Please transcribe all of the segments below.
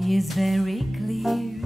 It's very clear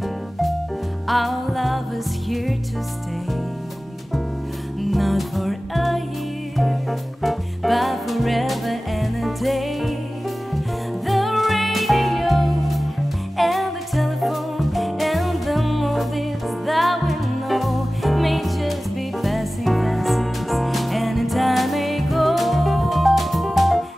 our love is here to stay.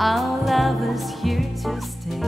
Our love is here to stay.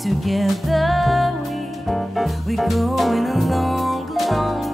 Together we we're going a long, long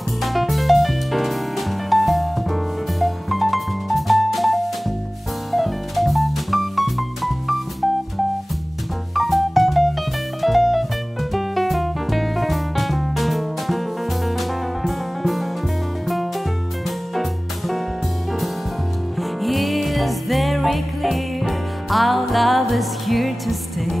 is very clear Our love is here to stay.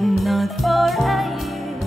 Not for a year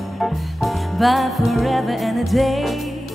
But forever and a day.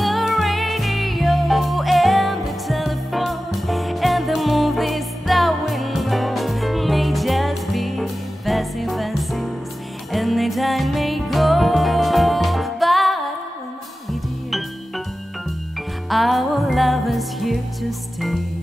The radio and the telephone And the movies that we know May just be passing fancies And the time may Our love is here to stay.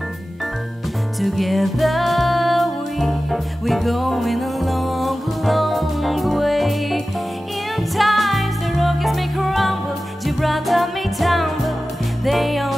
Together we we're going a long, long way. In times the Rockies may crumble, Gibraltar may tumble. They are